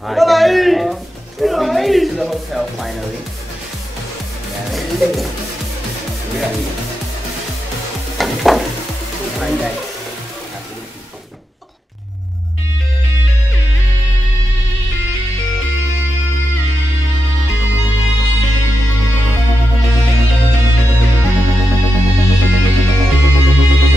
Hi, Hi. Hi. We made it to the hotel finally. Yeah.